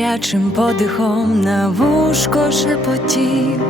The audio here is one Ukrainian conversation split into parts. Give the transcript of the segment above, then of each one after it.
гарячим подихом на вушко шепотів,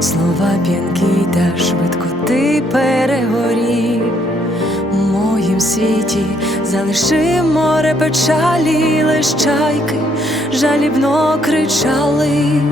слова п'янкі та швидко ти перегорів. У моїм світі залишив море печалі, лиш чайки жалібно кричали.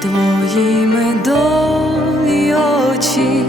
Твої медові очі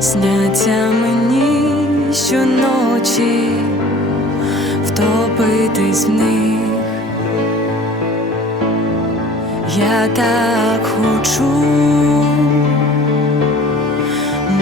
сняться мені щоночі, втопитись в них. Я так хочу,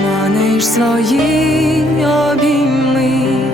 маниш свої обійми,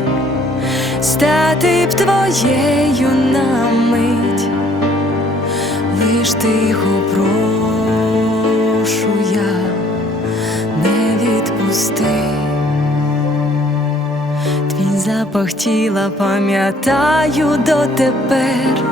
стати б твоєю на мить, лиш тихо прошу я, не відпусти. Твій запах тіла пам'ятаю дотепер,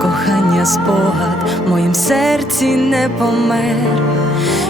кохання спогад в моїм серці не помер,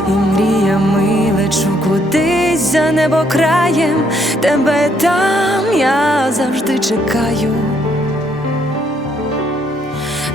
і мріями лечу кудись за небокраєм, тебе там я завжди чекаю.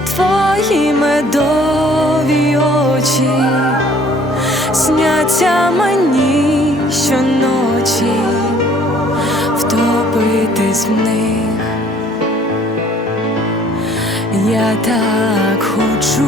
Твої медові очі сняться мені щоночі втопитись в них. Я так хочу,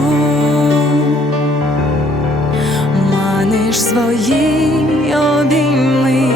маниш свої обійми,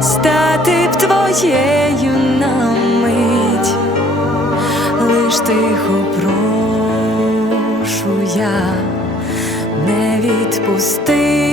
стати б твоєю на мить, лиш тихо прошу я, не відпусти.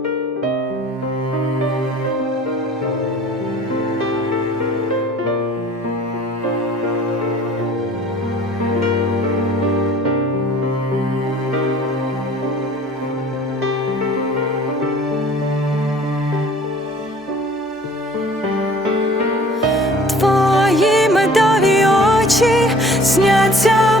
Медові очі сняться